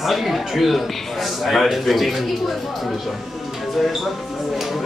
Har de betydet? Nej, det er ikke.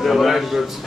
Det var rigtig godt.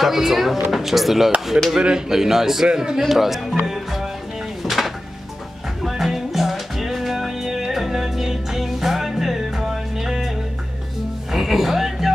Capital. Just the love. Very, very. Are you nice? Trust. Good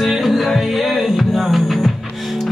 yena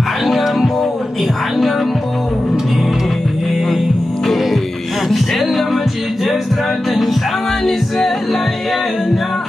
Angamoni, angamoni Ndlela machije strata Nhlanganisela yena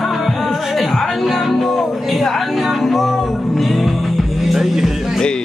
Angamoni, angamoni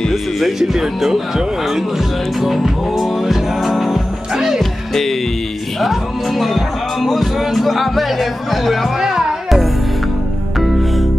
This is actually a dope joint. Hey.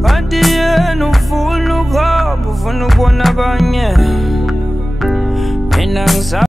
Kanti yena ufuna ukuhamba ufuna ukubona abanye